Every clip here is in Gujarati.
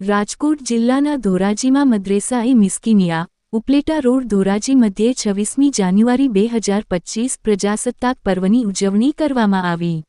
રાજકોટ જિલ્લાના ધોરાજીમાં મદ્રેસા એ મિસ્કિનિયા ઉપલેટા રોડ ધોરાજી મધ્યે છવ્વીસમી જાન્યુઆરી બે હજાર પચ્ચીસ પ્રજાસત્તાક પર્વની ઉજવણી કરવામાં આવી.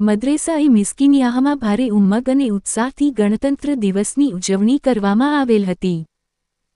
મદ્રેસા એ મિસ્કિનિયાહમાં ભારે ઉમંગ અને ઉત્સાહથી ગણતંત્ર દિવસની ઉજવણી કરવામાં આવેલ હતી.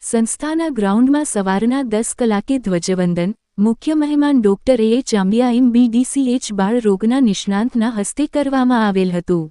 સંસ્થાના ગ્રાઉન્ડમાં સવારના દસ કલાકે ધ્વજવંદન મુખ્ય મહેમાન ડોક્ટર એ ચાંબિયા એમ બીડીસીએચ બાળ રોગના નિષ્ણાંતના હસ્તે કરવામાં આવેલ હતું.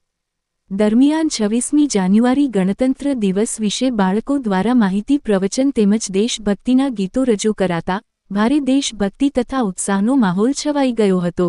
દરમિયાન છવ્વીસમી જાન્યુઆરી ગણતંત્ર દિવસ વિશે બાળકો દ્વારા માહિતી પ્રવચન તેમજ દેશભક્તિના ગીતો રજૂ કરાતા, ભારે દેશભક્તિ તથા ઉત્સાહનો માહોલ છવાઈ ગયો હતો.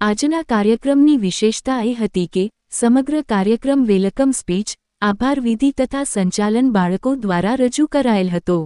આજના કાર્યક્રમની વિશેષતા એ હતી કે, સમગ્ર કાર્યક્રમ વેલકમ સ્પીચ, આભાર વિધિ તથા સંચાલન બાળકો દ્વારા રજૂ કરાયેલ હતો.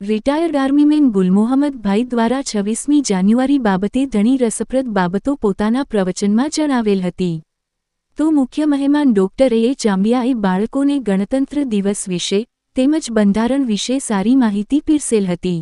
રિટાયર્ડ આર્મીમેન ગુલમોહમ્મદભાઈ દ્વારા છવ્વીસમી જાન્યુઆરી બાબતે ઘણી રસપ્રદ બાબતો પોતાના પ્રવચનમાં જણાવેલ હતી. તો મુખ્ય મહેમાન ડોક્ટર એ ચાંબિયાએ બાળકોને ગણતંત્ર દિવસ વિશે તેમજ બંધારણ વિશે સારી માહિતી પીરસેલ હતી.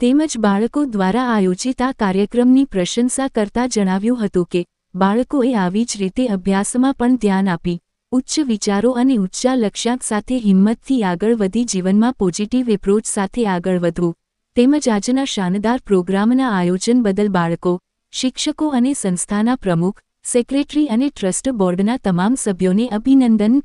તેમજ બાળકો દ્વારા આયોજિત આ કાર્યક્રમની પ્રશંસા કરતા જણાવ્યું હતું કે, બાળકોએ આવી જ રીતે અભ્યાસમાં પણ ધ્યાન આપી ઉચ્ચ વિચારો અને ઉચ્ચા લક્ષ્યાંક સાથે હિંમતથી આગળ વધી જીવનમાં પોઝિટિવ એપ્રોચ સાથે આગળ વધવું. તેમજ આજના શાનદાર પ્રોગ્રામના આયોજન બદલ બાળકો, શિક્ષકો અને સંસ્થાના પ્રમુખ સેક્રેટરી અને ટ્રસ્ટ બોર્ડના તમામ સભ્યોને અભિનંદન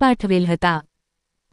પાઠવેલ હતા.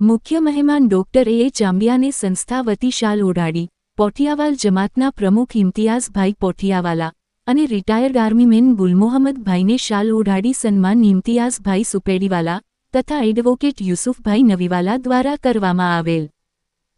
મુખ્ય મહેમાન ડોક્ટર એ ચાંબિયાને સંસ્થા વતી શાલ ઓઢાડી, પોઠિયાવાલ જમાતના પ્રમુખ ઇમ્તિયાઝભાઈ પોઠિયાવાલા અને રિટાયર્ડ આર્મીમેન ગુલમોહમ્મદભાઈને શાલ ઓઢાડી સન્માન ઇમ્તિયાઝભાઈ સુપેડીવાલા તથા એડવોકેટ યુસુફભાઈ નવીવાલા દ્વારા કરવામાં આવેલ.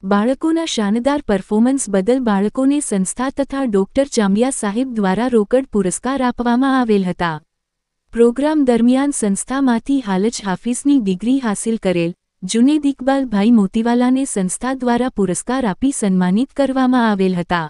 બાળકોના શાનદાર પરફોર્મન્સ બદલ બાળકોને સંસ્થા તથા ડોક્ટર ચાંબિયા સાહેબ દ્વારા રોકડ પુરસ્કાર આપવામાં આવેલ હતા. પ્રોગ્રામ દરમિયાન સંસ્થામાંથી હાલજ હાફિઝની ડિગ્રી હાંસિલ કરેલ જુનેદ ઇકબાલભાઈ મોતીવાલાને સંસ્થા દ્વારા પુરસ્કાર આપી સન્માનિત કરવામાં આવેલ હતા.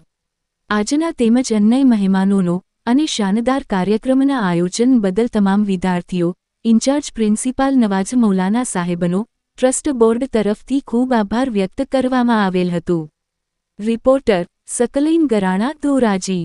આજના તેમજ અન્ય મહેમાનોનો અને શાનદાર કાર્યક્રમના આયોજન બદલ તમામ વિદ્યાર્થીઓ ઇન્ચાર્જ પ્રિન્સિપાલ નવાજ મૌલાના સાહેબનો ટ્રસ્ટ બોર્ડ તરફથી ખૂબ આભાર વ્યક્ત કરવામાં આવેલ હતું. રિપોર્ટર સકલીન ગરાણા ધોરાજી.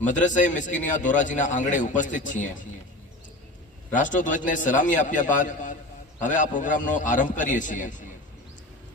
મદ્રસે મિસ્કિનિયા ધોરાજીના આંગણે ઉપસ્થિત છીએ. રાષ્ટ્રધ્વજને સલામી આપ્યા બાદ હવે આ પ્રોગ્રામનો આરંભ કરીએ છીએ.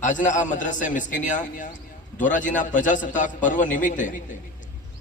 આજના આ મદ્રસે મિસ્કિનિયા ધોરાજીના પ્રજાસત્તાક પર્વ નિમિત્તે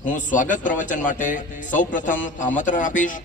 હું સ્વાગત પ્રવચન માટે સૌ પ્રથમ આમંત્રણ આપીશ.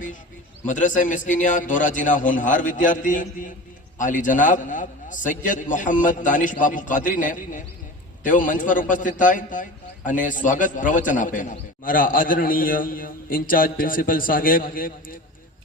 મદ્રસે મિસ્કિનિયા ધોરાજીના હોનહાર વિદ્યાર્થી આલી જનાબ સૈયદ મોહમ્મદ દાનિશ બાબુ કાદરીને તેઓ મંચ પર ઉપસ્થિત થાય અને સ્વાગત પ્રવચન આપે. મારા આદરણીય ઇન્ચાર્જ પ્રિન્સિપલ સાહેબ,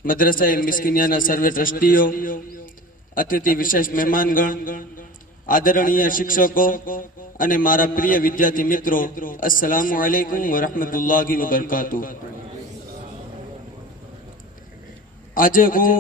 મદ્રસા મિસ્કિનિયાના સર્વે ટ્રસ્ટીઓ, અતિથિ વિશેષ મહેમાનગણ, આદરણીય શિક્ષકો અને મારા પ્રિય વિદ્યાર્થી મિત્રો અસલામ આલેકુમ વરહમતુલ્લાહી વબરકાતુ આજે હું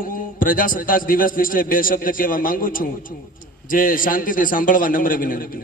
પ્રજાસત્તાક દિવસ વિશે બે શબ્દ કહેવા માંગુ છું, જે શાંતિથી સાંભળવા નમ્ર વિનંતી.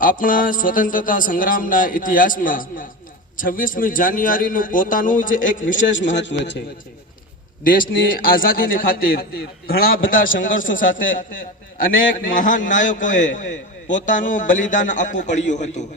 આપણા સ્વતંત્રતા સંગ્રામના ઇતિહાસમાં છવ્વીસમી જાન્યુઆરીનું પોતાનું જ એક વિશેષ મહત્વ છે. દેશની આઝાદીની ખાतिर ઘણા બધા સંઘર્ષો સાથે અનેક મહાન નાયકોએ પોતાનું બલિદાન આપવું પડ્યું હતું.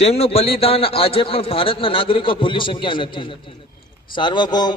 તેમનું બલિદાન આજે પણ ભારતના નાગરિકો ભૂલી શક્યા નથી. સાર્વભૌમ,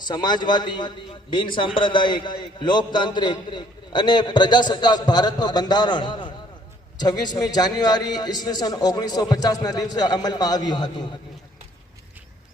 સમાજવાદી, બિન સાંપ્રદાયિક, લોકતાંત્રિક અને પ્રજાસત્તાક ભારતનું બંધારણ છવ્વીસમી જાન્યુઆરી ઈસવીસન ઓગણીસો પચાસના દિવસે અમલમાં આવ્યું હતું.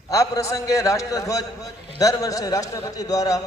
આ પ્રસંગે રાષ્ટ્રધ્વજ દર વર્ષે રાષ્ટ્રપતિ દ્વારા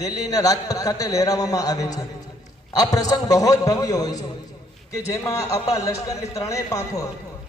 દિલ્હીના રાજપથ ખાતે લહેરાવવામાં આવે છે. આ પ્રસંગ બહુ જ ભવ્ય હોય છે કે જેમાં આપણા લશ્કરની ત્રણેય પાંખો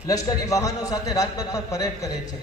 લશ્કરી વાહનો સાથે રાજપથ પર પરેડ કરે છે.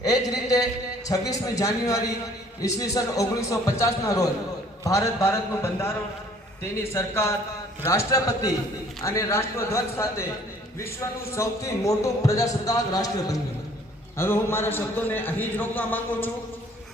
એ જ રીતે છવ્વીસમી જાન્યુઆરી ઈસવીસન ઓગણીસો પચાસના રોજ ભારત ભારતનું બંધારણ, તેની સરકાર, રાષ્ટ્રપતિ અને રાષ્ટ્રધ્વજ સાથે વિશ્વનું સૌથી મોટું પ્રજાસત્તાક રાષ્ટ્ર બન્યું. હવે હું મારા શબ્દોને અહીં જ રોકવા માંગુ છું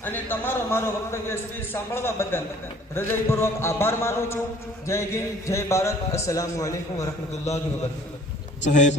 અને તમારો મારો વક્તવ્ય સ્પીચ સાંભળવા બદલ હૃદયપૂર્વક આભાર માનું છું. જય હિન્દ, જય ભારત. અસલામ વાલેકુમ વરહમતુલ્લાહ વબરકાતુહ. સાહેબ,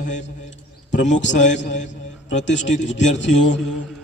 પ્રમુખ સાહેબ, પ્રતિષ્ઠિત વિદ્યાર્થીઓ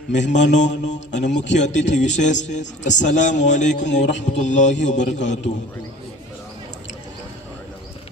મહેમાનો અને મુખ્ય અતિથિ વિશેષ અસલામ વાલેકુમ વરહમતુલ્લાહી વબરકાતુ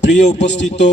પ્રિય ઉપસ્થિતો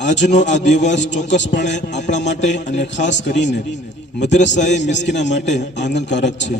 આજનો આ દિવસ ચોક્કસપણે આપણા માટે અને ખાસ કરીને મદ્રસાએ મિસ્કીના માટે આનંદકારક છે.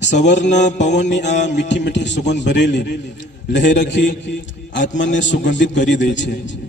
સવારના પવનની આ મીઠી મીઠી સુગંધ ભરેલી લહેરખી આત્માને સુગંધિત કરી દે છે.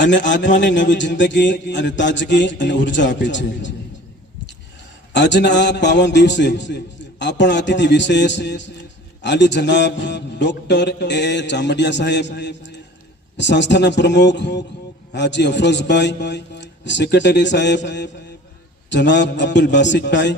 અને આત્માને નવી જિંદગી અને તાજગી અને ઉર્જા આપે છે આજના આ પાવન દિવસે આપણા અતિથિ વિશેષ આલી જનાબ ડોક્ટર એ ચામડિયા સાહેબ સંસ્થાના પ્રમુખ હાજી અફરોઝભાઈ સેક્રેટરી સાહેબ जनाब अब्दुल बासित भाई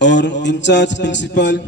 और इंचार्ज प्रिंसिपल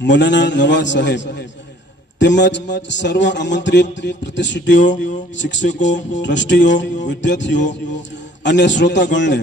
मौलाना नवाज साहेब તેમજ સર્વ આમંત્રિત પ્રતિષ્ઠિતો શિક્ષકો ટ્રસ્ટીઓ વિદ્યાર્થીઓ અને શ્રોતાગણને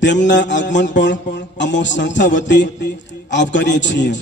તેમના આગમન પણ અમો સંસ્થા વતી આવકારીએ છીએ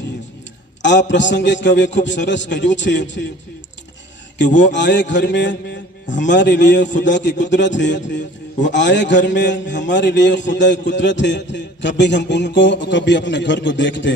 આ પ્રસંગે કવિએ ખૂબ સરસ કહ્યું છે कि वो आए घर में हमारे लिए खुदा की कुदरत है वो आए घर में हमारे लिए खुदा की कुदरत है कभी हम उनको और कभी अपने घर को देखते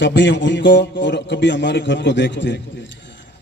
कभी हम उनको और कभी हमारे घर को देखते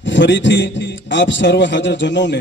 ફરીથી આપ સર્વ હાજર જનોને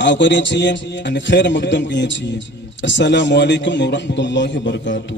આવકારીએ છીએ અને ખેર મકદમ કહીએ છીએ. અસલામ વાલેકુમ વરહમતુલ્લાહ વબરકાતુ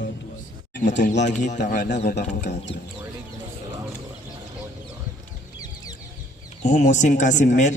વરહમતુલ્લાહી તઆલા વબરકાતુ હું મોસીમ કાસિમ મેર.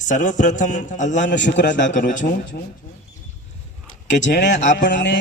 સર્વપ્રથમ અલ્લાહનો શુક્ર અદા કરું છું કે જેણે આપણને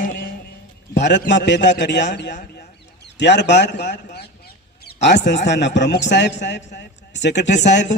ભારતમાં પેદા કર્યા ત્યારબાદ આ સંસ્થાના પ્રમુખ સાહેબ સેક્રેટરી સાહેબ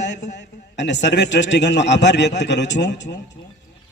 અને સર્વે ટ્રસ્ટીગણનો આભાર વ્યક્ત કરું છું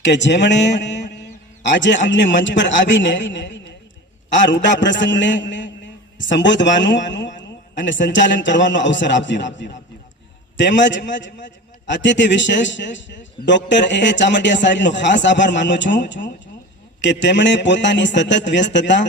કે જેમણે આજે અમને મંચ પર આવીને આ રૂડા પ્રસંગને સંબોધવાનું અને સંચાલન કરવાનો અવસર આપ્યો. તેમજ અતિથિ વિશેષ ડોક્ટર એ એ ચામડિયા સાહેબનો ખાસ આભાર માનું છું કે તેમણે પોતાની સતત વ્યસ્તતા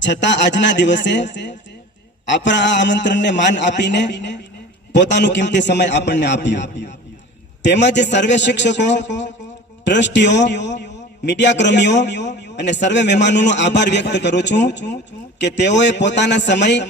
છતાં આજના દિવસે આપણા આ આમંત્રણને માન આપીને પોતાનું કિંમતી સમય આપણને આપ્યો. તેમજ સર્વે શિક્ષકો, ટ્રસ્ટીઓ મીડિયા કર્મીઓ અને સર્વે મહેમાનોનો આભાર વ્યક્ત કરું છું કે તેઓએ પોતાના સમય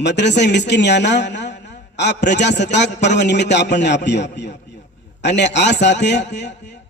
મદ્રસે મિસ્કિનિયાના આ પ્રજાસત્તાક પર્વ નિમિત્તે આપણને આપ્યો. અને આ સાથે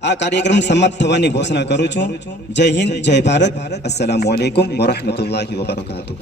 આ કાર્યક્રમ સમાપ્ત થવાની ઘોષણા કરું છું. જય હિન્દ, જય ભારત. અસલામ વાલેકુમ વરહમતુલ્લાહિ વબરકાતુહ.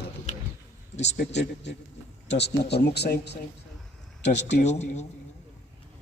રિસ્પેક્ટેડ ટ્રસ્ટના પ્રમુખ સાહેબ ટ્રસ્ટીઓ,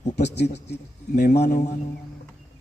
ઉપસ્થિત મહેમાનો,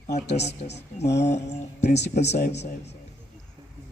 આ ટ્રસ્ટમાં પ્રિન્સિપલ સાહેબ,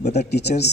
બધા ટીચર્સ,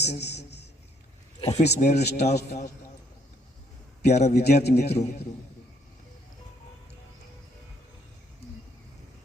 ઓફિસ બેર સ્ટાફ, પ્યારા વિદ્યાર્થી મિત્રો.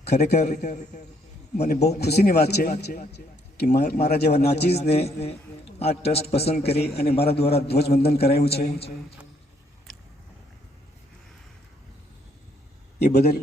ખરેખર મને બહુ ખુશીની વાત છે કે મારા જેવા નાચીઝને આ ટ્રસ્ટ પસંદ કરી અને મારા દ્વારા ધ્વજવંદન કરાયું છે. એ બદલ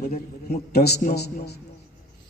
હું ટ્રસ્ટનો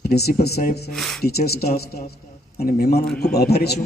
પ્રિન્સિપલ સાહેબ, ટીચર સ્ટાફ અને મહેમાનોનો ખૂબ આભારી છું.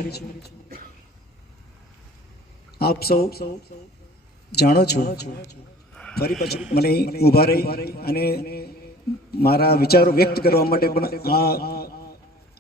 આપ સૌ જાણો છો, ફરી પાછું મને ઊભા રહી અને મારા વિચારો વ્યક્ત કરવા માટે પણ આ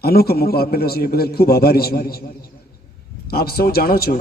અનોખો મોકો આપેલો છે, એ બદલ ખૂબ આભારી છું. આપ સૌ જાણો છો,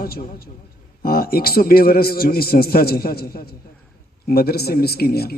આ એકસો બે વર્ષ જૂની સંસ્થા છે, મદ્રસે મિસ્કિનિયા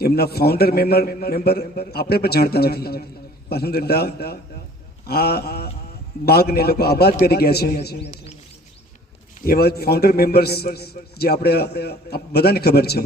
એમના ફાઉન્ડર મેમ્બર મેમ્બર આપણે પણ જાણતા નથી. પણ આ બાગને લોકો આબાદ કરી ગયા છે. એવા ફાઉન્ડર મેમ્બર્સ જે આપણે આપ બધાને ખબર છે.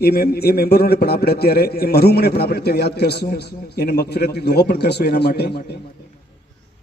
એ એ મેમ્બરોને પણ આપણે અત્યારે, એ મરહુમને પણ આપણે અત્યારે યાદ કરશું. એને મગફિરતની દુઆ પણ કરશું એના માટે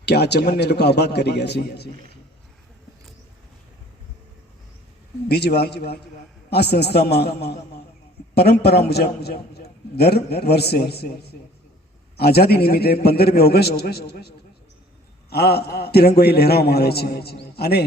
કે આ ચમનને લોકો આબાદ કરી ગયા છે. બીજી વાત, આ સંસ્થામાં પરંપરા મુજબ દર વર્ષે આઝાદી નિમિત્તે પંદરમી ઓગસ્ટ આ તિરંગો એ લહેરાવવામાં આવે છે. અને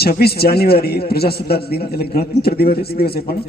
છવ્વીસ જાન્યુઆરી પ્રજાસત્તાક દિન એટલે ગણતંત્ર દિવસ દિવસે પણ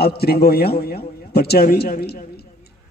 આ તિરંગો અહીંયા પરચાવી,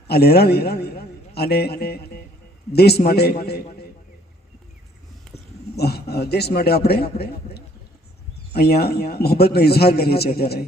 આ લહેરાવી અને દેશ માટે દેશ માટે આપણે અહીંયા મોહબ્બતનો ઇઝહાર કરીએ છીએ અત્યારે.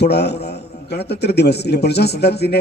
થોડા ગણતંત્ર દિવસ, એટલે પ્રજાસત્તાક દિને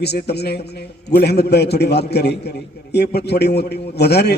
વિશે તમને ગુલ અહેમદભાઈ થોડી વાત કરી. એ પણ થોડી હું વધારે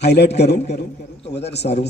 હાઇલાઇટ કરું, તો વધારે સારું.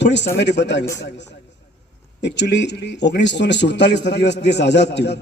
થોડી સમેરી બતાવીશ. એકચ્યુઅલી ઓગણીસો ને સુડતાલીસ દિવસ દેશ આઝાદ થયો.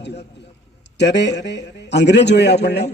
ત્યારે અંગ્રેજોએ આપણને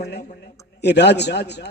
એ રાજ,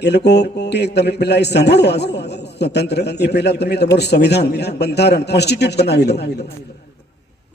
એ લોકો કે તમે પેલા એ સાંભળો આ તંત્ર એ પહેલા તમે તમારું સંવિધાન બંધારણ કોન્સ્ટિટ્યુટ બનાવી લો.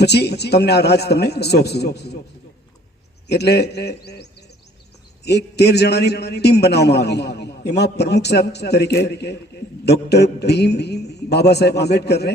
પછી તમને આ રાજ તમને સોંપશું. એટલે એક તેર જણાની ટીમ બનાવવામાં આવી. એમાં પ્રમુખ સાહેબ તરીકે ડોક્ટર ભીમ બાબા સાહેબ આંબેડકરને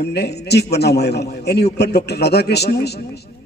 એમને ચીફ બનાવવામાં આવ્યા. એની ઉપર ડોક્ટર રાધાકૃષ્ણ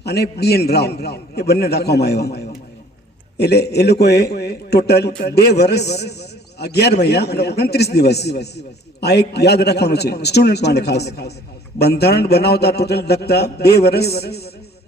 અને બી એન રાવ એ બંને રાખવામાં આવ્યા. એટલે એ લોકોએ ટોટલ બે વર્ષ અગિયાર મહિના અને ઓગણત્રીસ દિવસ આ એક યાદ રાખવાનું છે સ્ટુડન્ટ માટે ખાસ. બંધારણ બનાવતા ટોટલ લગતા બે વર્ષ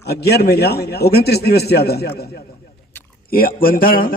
અગિયાર મહિના, ઓગણત્રીસ દિવસ થયા હતા. એ બંધારણ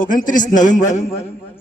ઓગણત્રીસ નવેમ્બર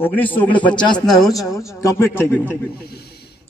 ઓગણીસો ઓગણપચાસ ના રોજ કમ્પ્લીટ થઈ ગયું.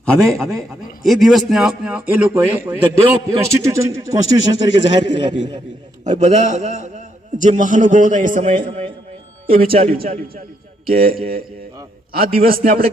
હવે એ દિવસને એ લોકોએ the day of constitution constitution તરીકે જાહેર કરી આપ્યું હવે બધા જે મહાનુભાવો હતા એ સમયે એ વિચાર્યું કે આ દિવસને આપણે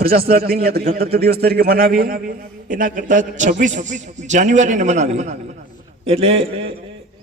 પ્રજાસત્તાક દિન યા ગણતંત્ર દિવસ તરીકે મનાવીએ. એના કરતા છવ્વીસ જાન્યુઆરીને મનાવીએ. એટલે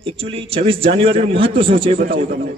એકચ્યુઅલી છવ્વીસ જાન્યુઆરીનું મહત્વ શું છે એ બતાવું તમને.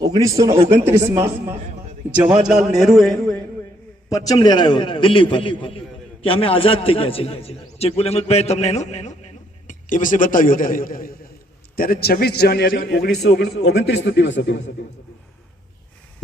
ઓગણીસો ઓગણત્રીસમાં જવાહરલાલ નહેરુએ પરચમ લહેરાયો દિલ્હી ઉપર, કે અમે આઝાદ થઈ ગયા છીએ. જે ગુલ અહેમદભાઈ તમને એનો એ વિશે બતાવ્યું ત્યારે. ત્યારે છવ્વીસ જાન્યુઆરી ઓગણીસો ઓગણત્રીસ નો દિવસ હતો.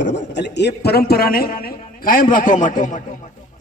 બરાબર? એટલે એ પરંપરાને કાયમ રાખવા માટે,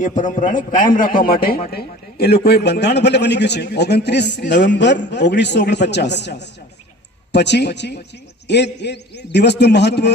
એ પરંપરાને કાયમ રાખવા માટે એ લોકોએ બંધારણ ભલે બની ગયું છે, ઓગણત્રીસ નવેમ્બર ઓગણીસો ઓગણપચાસ. પછી એ દિવસનું મહત્વ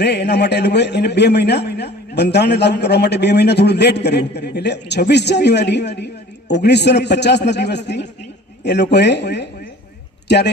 રહે એના માટે એ લોકોએ એને બે મહિના બંધારણ લાગુ કરવા માટે બે મહિના થોડું લેટ કર્યું. એટલે છવ્વીસ જાન્યુઆરી ઓગણીસો ને પચાસ ના દિવસથી એ લોકોએ ત્યારે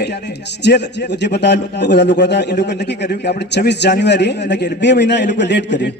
જે બધા બધા લોકો હતા, એ લોકોએ નક્કી કર્યું કે આપણે છવ્વીસ જાન્યુઆરી નક્કી બે મહિના એ લોકો લેટ કર્યું.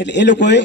એટલે એ લોકોએ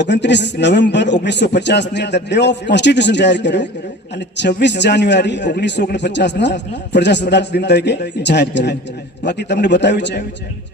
ઓગણત્રીસ નવેમ્બર ઓગણીસો પચાસ ને ધ ડે ઓફ કોન્સ્ટિટ્યુશન જાહેર કર્યું અને છવ્વીસ જાન્યુઆરી ઓગણીસો ઓગણપચાસ ના પ્રજાસત્તાક દિન તરીકે જાહેર કર્યું. બાકી તમને બતાવ્યું છે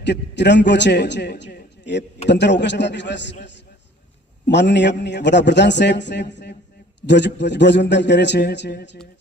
કે તિરંગો છે, એ પંદર ઓગસ્ટના દિવસ માનનીય વડાપ્રધાન સાહેબ ધ્વજવંદન કરે છે.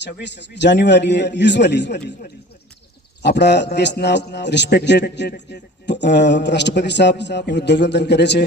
છવ્વીસ જાન્યુઆરીએ યુઝવલી આપણા દેશના રિસ્પેક્ટેડ રાષ્ટ્રપતિ સાહેબ એમનું ધ્વજવંદન કરે છે.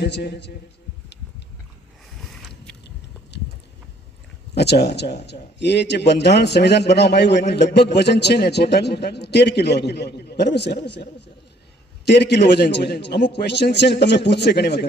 અચ્છા, એ જે બંધારણ સંવિધાન બનાવવામાં આવ્યું એનું લગભગ વજન છે ને ટોટલ તેર કિલો હતું. બરાબર છે? તેર કિલો વજન છે. અમુક ક્વેશ્ચન છે ને તમને પૂછશે ઘણી વખત.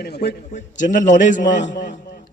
જનરલ નોલેજમાં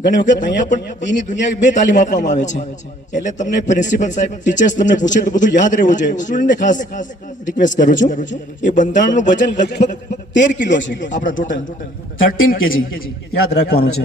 ઘણી વખત અહીંયા પણ દીની દુનિયા બે તાલીમ આપવામાં આવે છે. એટલે તમને પ્રિન્સિપલ સાહેબ ટીચર્સ તમને પૂછે તો બધું યાદ રહેવું જોઈએ. સ્ટુડન્ટને ખાસ રિક્વેસ્ટ કરું છું. એ બંધારણનું વજન લગભગ તેર કિલો છે આપણા ટોટલ થર્ટીન કેજી યાદ રાખવાનું છે.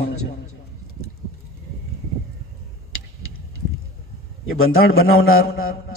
એ બંધારણ બનાવનાર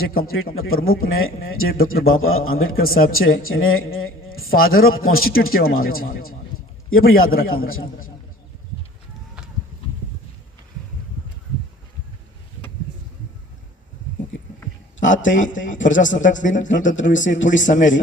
જે કમ્પ્લીટ પ્રમુખ ને જે ડોક્ટર બાબા આંબેડકર સાહેબ છે, એને ફાધર ઓફ કોન્સ્ટિટ્યુટ કહેવામાં આવે છે. એ પણ યાદ રાખવાનું છે. આ થઈ પ્રજાસત્તાક દિન ગણતંત્ર વિશે થોડી સમેરી,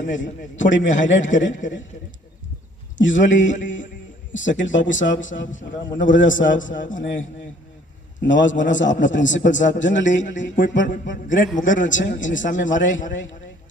થોડી મેં હાઇલાઇટ કરી. યુઝવલી શકીલ બાબુ સાહેબ મુન્નબ રજા સાહેબ અને નવાઝ મોના સાહેબ આપણા પ્રિન્સિપલ સાહેબ જનરલી કોઈ પણ ગ્રેટ મુગર છે, એની સામે મારે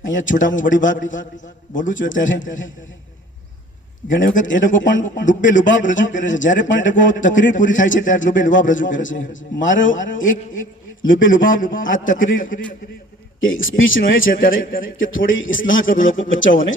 અહીંયા છોટામાં બડી વાત બોલું છું અત્યારે. ઘણી વખત એ લોકો પણ ડુબ્બે લુબાબ રજૂ કરે છે. જ્યારે પણ એ લોકો તકરીર પૂરી થાય છે, ત્યારે લુબે લુબાબ રજૂ કરે છે. મારો એક લુબે લુબાબ આ તકરીર કે સ્પીચ નો એ છે ત્યારે કે થોડી ઇસ્લાહ કરું લોકો બચ્ચાઓને.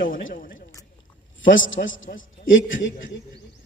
ફર્સ્ટ એક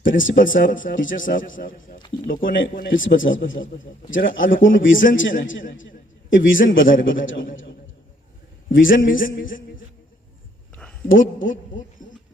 પ્રિન્સિપલ સાહેબ ટીચર સાહેબ, લોકોને પ્રિન્સિપલ સાહેબ, જરા આ લોકોનું વિઝન છે ને, એ વિઝન વધારે બધા વિઝન મીન્સ બહુ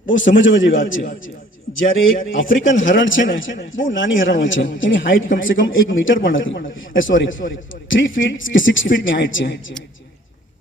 બહુ સમજવા જેવી વાત છે. જ્યારે એક આફ્રિકન હરણ છે ને, બહુ નાની હરણ હોય છે. એની હાઈટ કમસે કમ એક મીટર પણ નથી. સોરી થ્રી ફીટ કે સિક્સ ફીટની હાઈટ છે.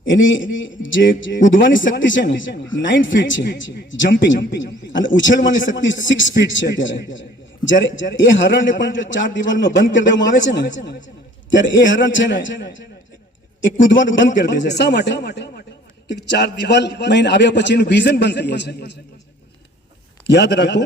એની જે કૂદવાની શક્તિ છે ને નાઇન ફીટ છે જમ્પિંગ અને ઉછળવાની શક્તિ સિક્સ ફીટ છે અત્યારે. જ્યારે એ હરણને પણ જો ચાર દિવાલમાં બંધ કરી દેવામાં આવે છે ને, ત્યારે એ હરણ છે ને, એ કૂદવાનું બંધ કરી દે છે. શા માટે? કે ચાર દિવાલમાં આવ્યા પછી એનું વિઝન બંધ થઈ જાય છે. યાદ રાખો,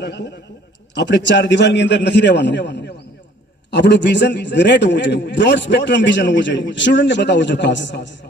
આપણે ચાર દિવાલની અંદર નથી રહેવાનું. આપણું વિઝન ગ્રેટ હોવું જોઈએ. બ્રોડ સ્પેક્ટ્રમ વિઝન હોવું જોઈએ. સ્ટુડન્ટને બતાવું છું ખાસ.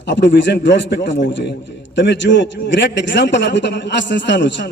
આપણું વિઝન બ્રોડ સ્પેક્ટ્રમ હોવું જોઈએ. તમે જુઓ ગ્રેટ એક્ઝામ્પલ આપું તમને. આ સંસ્થાનું છે.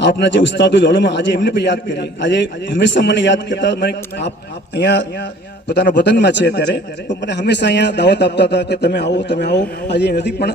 આપના જે ઉસ્તાદુલ ઉલમા આજે એમને પણ યાદ કરીએ. આજે હંમેશા મને યાદ કરતા મને આપ અહીંયા પોતાના વતનમાં છે અત્યારે. તો મને હંમેશા અહીંયા દાવત આપતા હતા કે તમે આવો તમે આવો. આજે નથી, પણ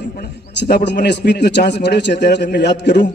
છતાં પણ મને સ્પીચનો ચાન્સ મળ્યો છે. ત્યારે તેમને યાદ કરું.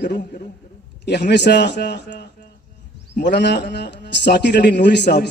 એ હંમેશા મોલાના સાકિર અલી નૂરી સાહેબ,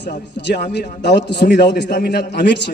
જે આમિર દાવત સુની દાવત ઇસ્લામીના આમિર છે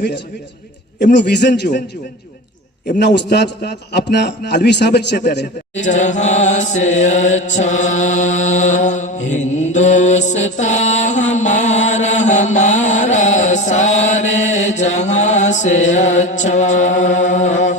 એમનું વિઝન જુઓ. એમના ઉસ્તાદ આપના અલવી સાહેબ છે ત્યારે હિન્દોસ્તા હમારા હમારા સારે જહા સે અચ્છા.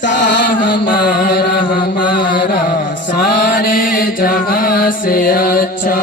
गुलसिता हमारा हमारा सारे जहाँ से अच्छा।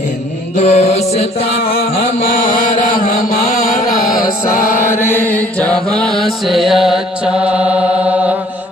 हिंदुस्तान हमारा हमारा सारे जहाँ से अच्छा।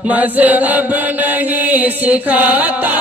मज़हब नहीं सिखाता,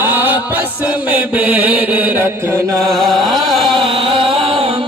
आपस में बैर रखना।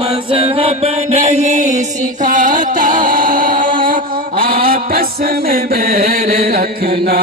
मज़हब नहीं सिखाता रखना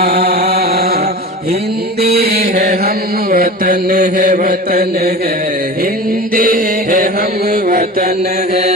हिंदी है हम वतन है वतन है हिंदी है हम वतन है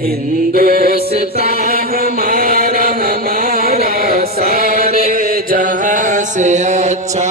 हिंदुस्तान हमारा हमारा सारे जहाँ से अच्छा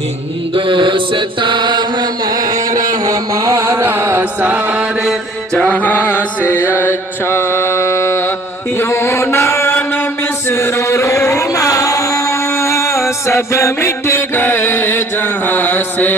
हिंदुस्तान हमारा हमारा सारे जहाँ से अच्छा सब मिट गए जहाँ से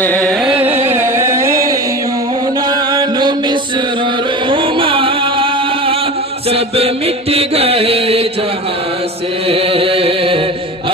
यूनान मिस्र रोमा सब मिट गए जहाँ से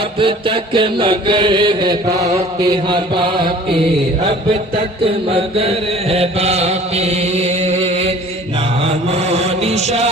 अब तक मगर है बाकी हाँ बाकी अब तक मगर है बाकी नामो निशा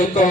तुझको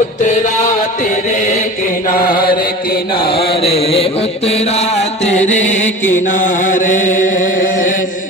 उतरा तेरे किनारे किनारे उतरा तेरे किनारे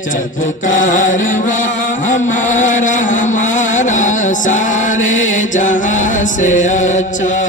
जब कारवा हमारा हमारा सारे जहाँ से अच्छा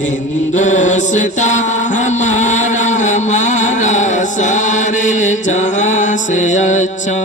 हिंदुस्तान हमारा हमारा सारे जहाँ से अच्छा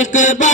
इकबाल कोई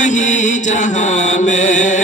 नहीं जहाँ में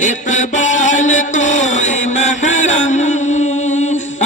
इकबाल कोई महरम,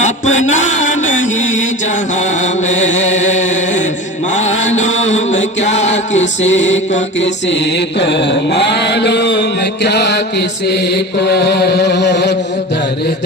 अपना नहीं जहाँ में। मालूम क्या किसी को किसी को, मालूम क्या किसी को। दर्द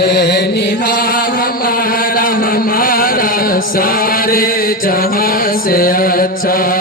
निहा हमारा हमारा सारे जहाँ से अच्छा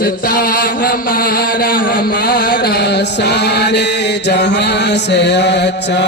हिंदुस्तान हमारा हमारा सारे जहाँ से अच्छा।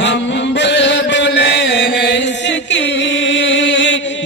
हम बुलबुले हैं इसकी,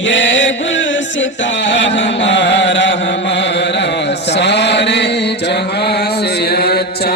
ये गुलसिता हमारा हमारा सारे जहाँ से अच्छा।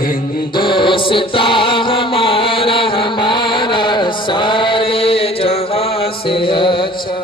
हिंदुस्तान हमारा हमारा सारे जहाँ से अच्छा।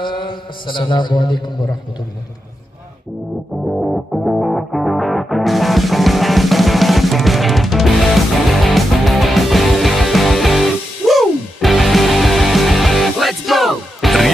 अस्सलाम वालेकुम वरहमतुल्लाह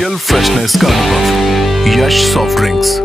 रियल फ्रेशनेस का अनुभव यश सॉफ्ट ड्रिंक्स